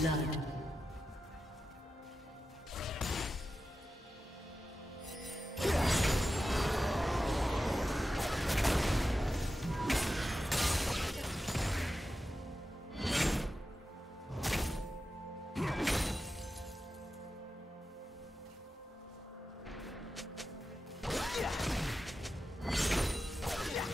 blood.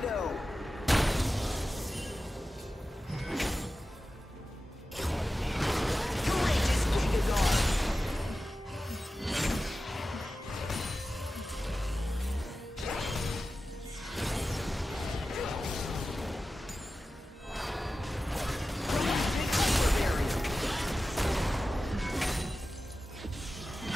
Magneto.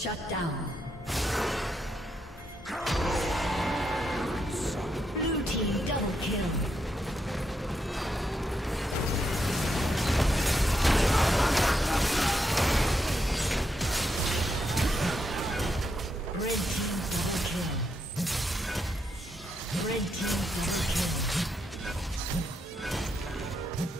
Shut down.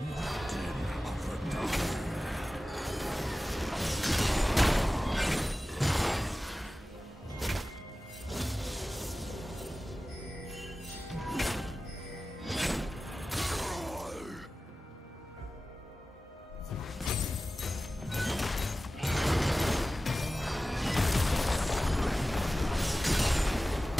Yeah.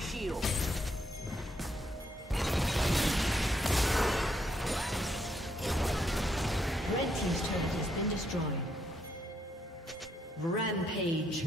Shield. Red Team's turret has been destroyed. Rampage.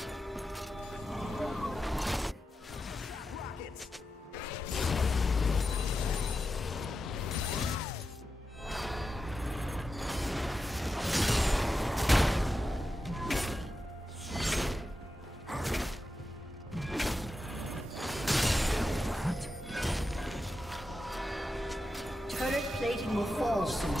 alışsın.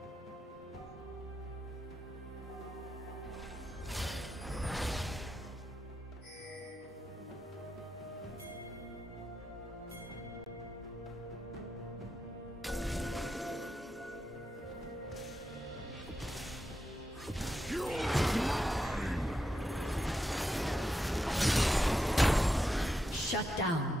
Shut down.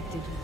Disconnected.